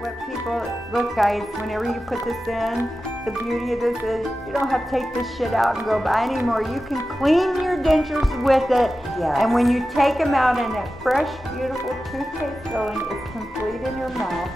what people, look guys, whenever you put this in, the beauty of this is you don't have to take this shit out and go buy anymore. You can clean your dentures with it. Yes. And when you take them out and that fresh, beautiful toothpaste filling is complete in your mouth,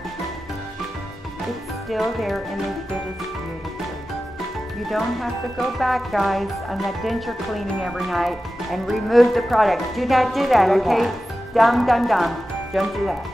it's still there and they fit as beautifully. You don't have to go back, guys, on that denture cleaning every night and remove the product. Do not do that, okay? Dumb, dumb, dumb. Don't do that.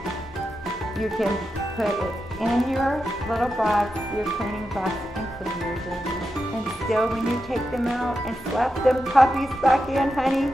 You can put it in your little box, your cleaning box, and clean your dentures. And still, when you take them out and slap them puppies back in, honey,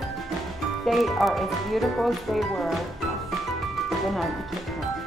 they are as beautiful as they were the night you took them out.